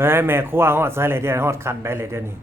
เฮ้ยแม่ครัวฮอดใส่เลยเดี๋ยวฮอดคันได้เลยเดี๋ยวนี้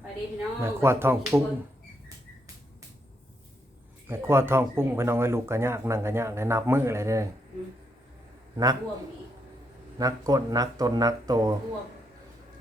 ไปดีพี่น้องแม่ครัวท้องปุ้งแม่ครัวท้องปุ้งไปน้องไอ้ลูกกะยากนั่งกะยากให้นับมืออะไรเด้ออืมนักบวมอีกนักก้นนักตนนักโตบวม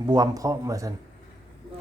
บวมเพาะมาซั่นบ่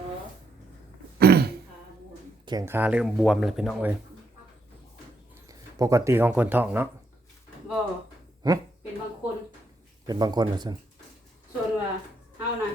ขาบวมแข้งขาเริ่มบวมเลยพี่น้องเอ้ยปกติของคนท้องเนาะบ่หึเป็นบางคน เป็นบางคนว่าซั่นส่วนว่าเฮาน่ะ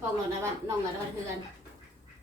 พองหลดนะบ้านน้องกันแล้วกันคือกัน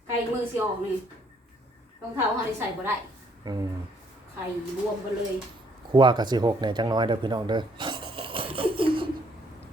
ไก่มือสิออกนี่รองเท้าเฮานี่ใส่บ่ได้อืมไข่บวมไปเลยครัวก็สิหกเนี่ยจังน้อยเด้อพี่น้องเด้อ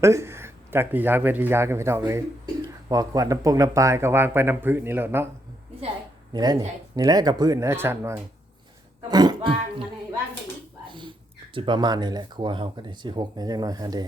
เอ้ยจากพี่ยากเป็นพี่ยากกันพี่น้องเอ้ยบอกกวาดน้ำปงน้ำปลายก็วางไปน้ำพื้นนี่แหละเนาะนี่ใช่นี่แหละนี่นี่แหละกับพื้นนะชั้นวางก็มันวางมันให้วางไปอีกบาดนี้ จิประมาณนี้แหละครัวเฮาก็ได้สิหกเนี่ยจังน้อยหาเด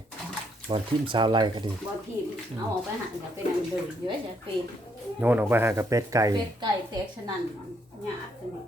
บอลทิมซาวไล่ก็ดีบ่ทีมเอาออกไปหันกับเป็นอันเดิมเดี๋ยวจะเป็นโยนออกไปหากับเป็ดไก่เป็ดไก่แตกฉะนั้นหยาดจังนี้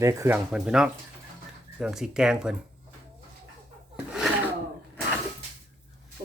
ได้เครื่องเพิ่นพี่น้องเครื่องสีแกงเพิ่น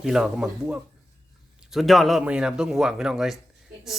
กีรอก็หมักบวบสุดยอดรสมื้อนี้นะบ่ต้องห่วงพี่น้องเอ้ย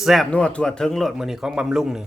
แซ่บนัวทั่วถึงรสมื้อนี้ของบำรุงนี่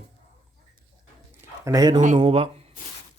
อันไหนเฮ็ดหูหนูบ่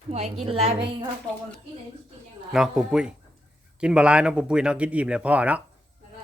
หวยกินหลายไปเขาบอกว่ากินอันนี้กินย่างไรเนาะปุ้มปุ้ยกินบลายเนาะปุ้มปุ้ยเนาะกินอิ่มแล้วพอเนาะ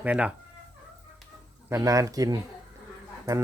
แม่นดอกนานๆกิน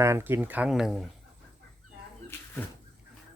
นานๆกินครั้งหนึ่ง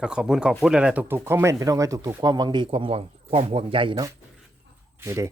ก็ขอบคุญขอบคุณอะไรทุกๆคอมเมนต์พี่น้องไอ้ทุกๆความหวังดีความหวังความห่วงใยเนาะนี่เด้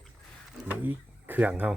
นี่เครื่องเฮา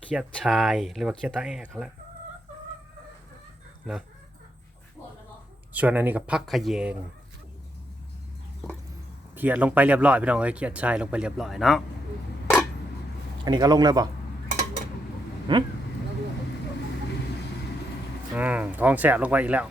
เครียดชายหรือว่าเครียดตาแอกเขาละเนาะส่วนอันนี้ก็พักขยง เขียดลงไปเรียบร้อยพี่น้องเอ้ยเขียดชายลงไปเรียบร้อยเนาะอันนี้ก็ลงเลยบ่หึอืมทองแสบลงไปอีกแล้ว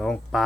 ลงไป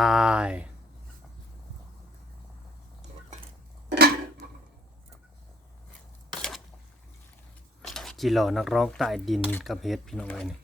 จิหล่อนักร้องใต้ดินกับเฮ็ดพี่น้องเอ้ยนี่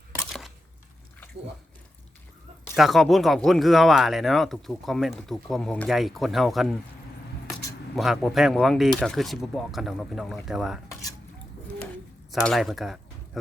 ก็ขอบคุณขอบคุณคือเฮาว่าเลยเนาะทุกๆคอมเมนต์ทุกๆความห่วงใยคนเฮาคันบ่ฮักบ่แพงบ่หวังดีก็คือสิบ่บอกกันดอกเนาะพี่น้องเนาะแต่ว่าซาวไล่เพิ่นก็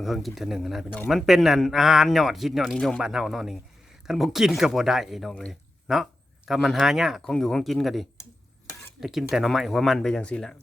เฮิงๆกินเทื่อหนึงนะพี่น้องมันเป็นอันอาหารยอดฮิตยอดนิยมบ้านเฮาเนาะนี่คันบ่กินก็บ่ได้น้องเอ้ยเนาะก็มันหายากของอยู่ของกินก็ดิได้กินแต่หน่อไม้หัวมันไปจังซี่แหละ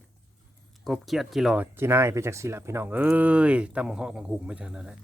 กบเกียดจิหล่อจินายไปจังซี่ล่ะพี่น้องเอ้ยตำบักฮอกบักหุ่งไปจังนั้นแหละ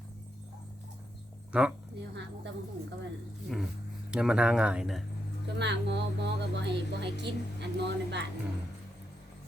เนาะเดี๋ยวหาตำหุ่งก็มัน อืมเนี่ยมันหาง่ายนะส่วนมากหมอหมอก็บ่ให้บ่ให้กิน อันหมอในบ้านอืม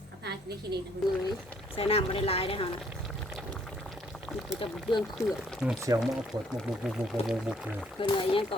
เอาพากินในคลินิกนะดูใส่น้ำไม่ได้หลายได้อค่ะนี่คือจะเบื้องเผือกอืมเสียงหม้อปวดบุกบุกบุกบุกบุกบุกบุกเลยเพิ่นว่าอิหยังก็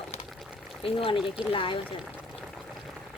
เป็นนวลนี่จะกินหลายว่าซั่น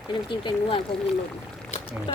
เป็นน้ำกินเป็นนวลคงมีหล่นอืม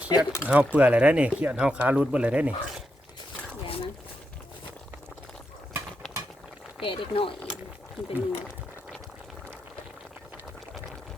เครียดเฮาเปื่อยอะไรได้นี่เครียดเฮาขารุดบ่เลยได้นี่ อย่านะ แก่เด็กน้อยมันเป็นนวล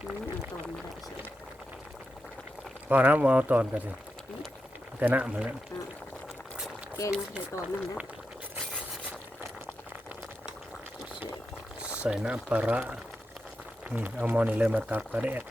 อืมเอาตอนนี้ได้สิพอนะบ่เอาตอนกันสิแต่น้ำมันนะอะแกงเอาใส่ตอนมันนะใส่น้ำปลาร้าอืมเอาหมอนี่เลยมาตักกระเดด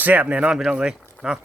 แซ่บแน่นอนพี่น้องเอ้ยเนาะ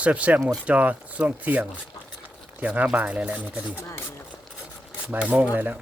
แซ่บแซ่บหมดจอช่วงเที่ยง เที่ยงห้าบ่ายเลยแหละนี่ก็ดีบ่ายแล้วบ่ายโมงเลยแล้ว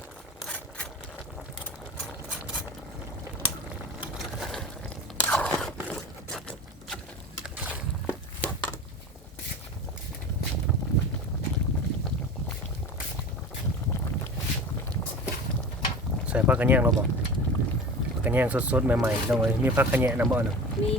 ใส่ผักกระเนียงเราบอกผักกระเนียงสดๆ ใหม่ๆต้องเลยมีผักกระเนียงน้ำบ่อนะนี่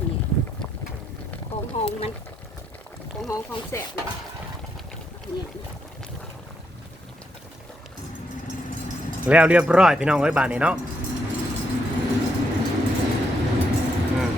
นี่ของหอมมัน ของหอมของแสบเลยเนี่ยแล้วเรียบร้อยพี่น้องเอ้ยบานนี้เนาะอืม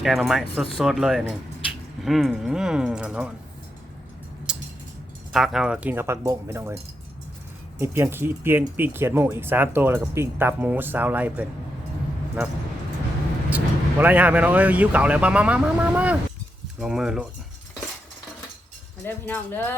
แกงหน่อไม้สดๆเลยอันนี้อืมเนาะผักเอาก็กินกับผักบงพี่น้องเอ้ยมีเพียงขี้เพียงปิ้งเขียดหมูอีกสามตัวแล้วก็ปิ้งตับหมูสาวไล่เพิ่นเนาะบ่ไรยาพี่น้องเอ้ยยิ้วเก่าแล้วมามามามามามา ลงมือโลดมาเด้อพี่น้องเด้อ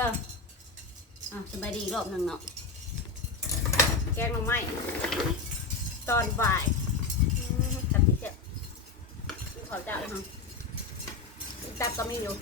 อะสบายดีอีกรอบหนึงเนาะแกงหน่อไม้ตอนบ่ายอืมตับเจ็บขอเจ้าเลยค่ะจับก็มีอยู่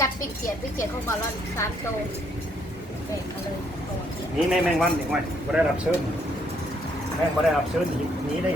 จับปิดเกียดปิดเกียดของบอลลอนสามโตแบ่งมาเลยตัวเกียดนี่ในแมงวันเด็กไว้บ่ได้รับเชิญแมงบ่ได้รับเชิญหนีหนี้ได้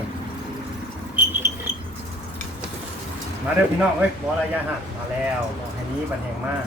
มาเด้อพี่น้องเอ้ยบ่ระยะห่างมาแล้วบ่ให้หนี้มันแห้งมาก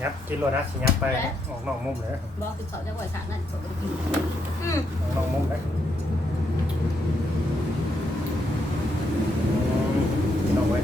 ยับกินโลนะสิยับไปออกนอกมุมเลยบอกคือเขาจะไหวขานั่นเขาก็กินอืมออกนอกมุมเลยพี่น้องเว้ย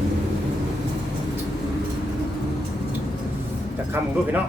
จะคำดูพี่น้อง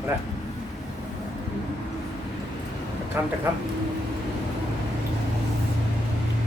อะไรจะคำจะคำ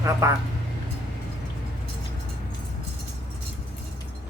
อาปาก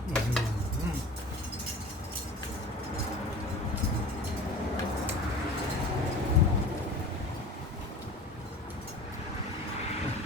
อื้อหือ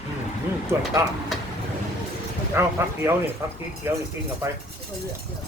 อื้อหือส่วนตาเอาพักเขียวนี่พักเขียวนี่กินเข้าไป เขาเลือกเลือก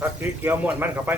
ผักชีเขียวม้วนมันเข้าไป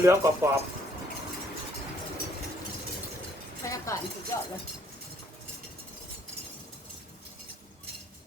เหลืองกรอบบรรยากาศสุดยอดเลย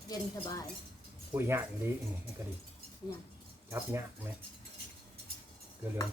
เย็นสบายๆคุยยากดีนี่มันก็ดีเนี่ยจับยากไหมเกลือเหลือง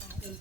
ขายเอง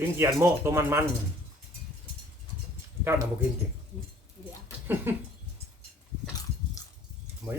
ลิ้นเจียนโม่ตัวมันมันๆเจ้าหน้าบุกินจิเดี๋ยว เมื่อ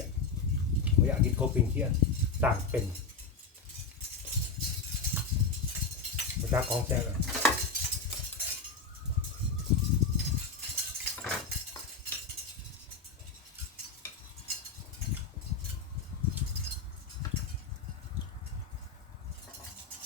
เมื่อยากกินโคปินเทียนต่างเป็นประชาของแซ่บอะ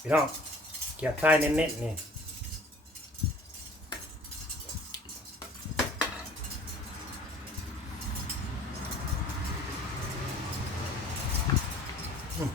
พี่น้องเกียร์ทรายเน้นๆนี่ ลู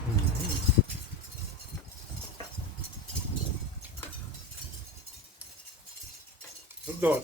กโดด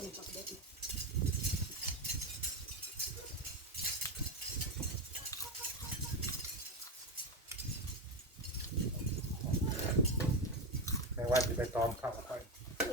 ไม่ว่าจะไปตอมข้าวไป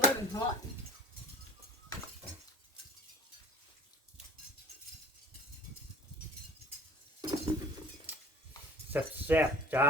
เริ่มทอด แซ่บๆจ้า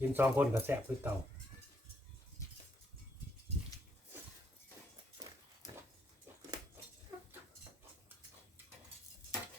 กินสองคนก็แซ่บคือเก่า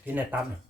พี่นายตั้มน่ะ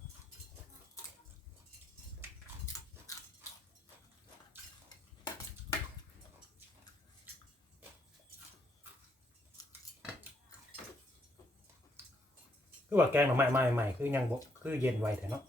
คือว่าแกงหน่อไม้ใหม่ๆคือยังบคือเย็นไวแต่เนาะ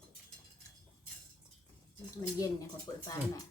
มันเย็นเนี่ยคนเปิดไฟหน่อย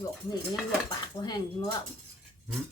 หยกหนียังหยกปากก็แห้งที่มั้งหืม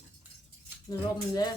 มีลมเลย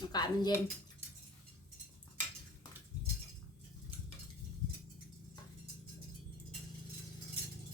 อากาศมันเย็น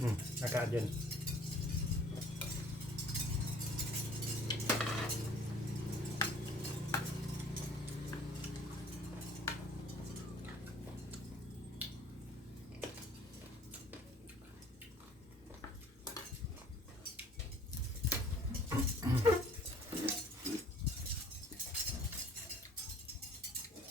อืมอากาศเย็น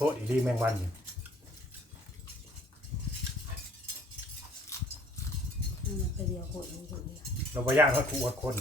โอ้อีดีแมงวันอยู่มันไปเดียวโคตรเลยโคตรเลยเราไปย่างเขาถูกคน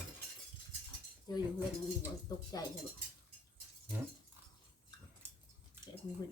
เจออยู่เพื่อนมันบอกตกใจใช่ไหมหืม แกะเพื่อน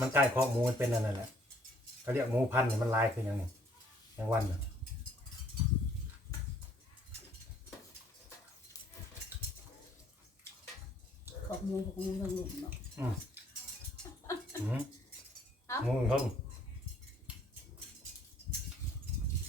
มันใกล้คอหมูมันเป็นอันนั่นแหละเขาเรียกหมูพันธุ์นี่มันลายคือหยังนี่แมงวันน่ะ ขอบมูขอบมูทางหลุมเนาะอืมเอ้าหมูเพิ่ง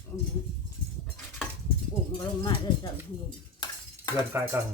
อืมอุ้มก็ลงมาเลยจ้ะทางหลุมเพื่อนใกล้กัน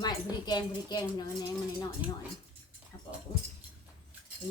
ไม่พอดีแกงพอดีแกงมันยังแหนงมันหน่อยหน่อยถ้าบอก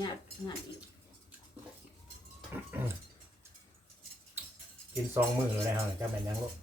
งานงานอีกกินสองมือเลยฮะจะแม่นยังลูก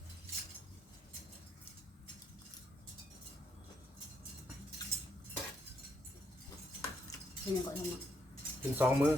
เป็นยังไงทำไมกินสองมือ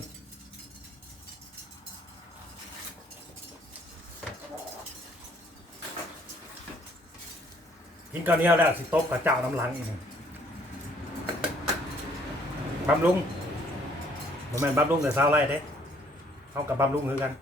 กินก่อนนี้แล้วสิตบกับเจ้าน้ำหลังอีกหนึ่งบำรุงบ่แม่นบำรุงแต่เช้าไรเด้เขากับบำรุงคือกัน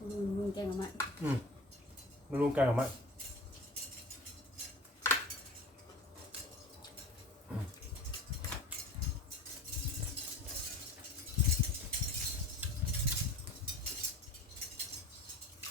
อืมมึงแกงมาอืมบำรุงกันออกมา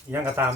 อิหยังก็ตาม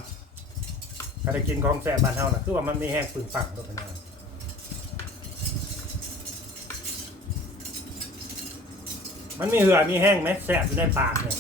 ก็ได้กินของแซ่บบ้านเฮานะคือว่ามันไม่แห้งปึงปังตัวยนะมันมีเหือมีแห้งไหมแซ่บอยู่ในปากเนี่ย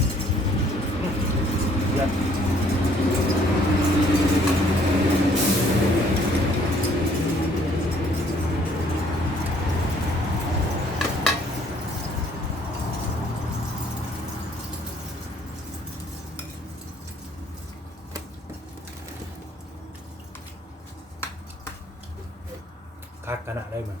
คักขนาดได้มัน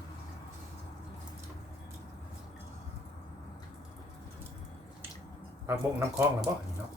ผักบกน้ำคลองนะบ่นี่เนาะ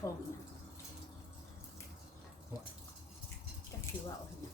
ของจักสิว่าเอาเนี่ย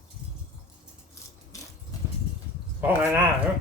คลองง่ายๆเนาะ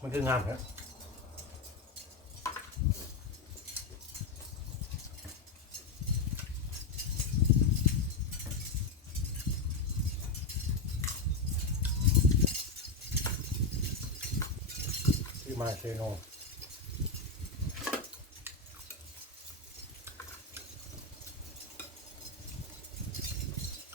มันคืองามครับ เชโน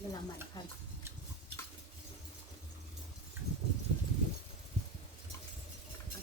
เวลามันคัน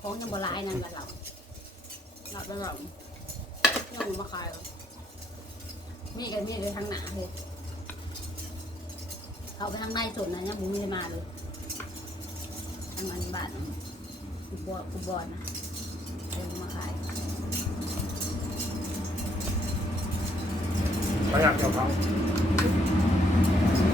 ของยังบลายนั่นบัดเราเราไปเรายังบ่มาขายหรอกมีกันมีเลยทางหนาเลยเขาไปทางในสุดนะยังบ่มีมาเลยทางมันบาน กูบอกูบอนะเดินมาขายประหยัดเกี่ยวเขา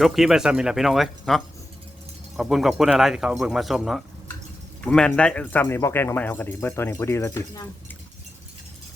จบคลิปไปสามีแหละพี่น้องเอ้ยเนาะขอบคุณขอบคุณอะไรที่เขาเบิ่งมาส้มเนาะบ่แมนได้ซ้ำนี่บอกแกงมาใหม่เขาก็ดีเบิดตัวนี้พอดีแล้วตินั่ง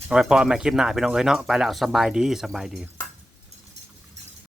เอาไว้พอแม่คลิปหน้าพี่น้องเอ้ยเนาะไปแล้วสบายดีสบายดี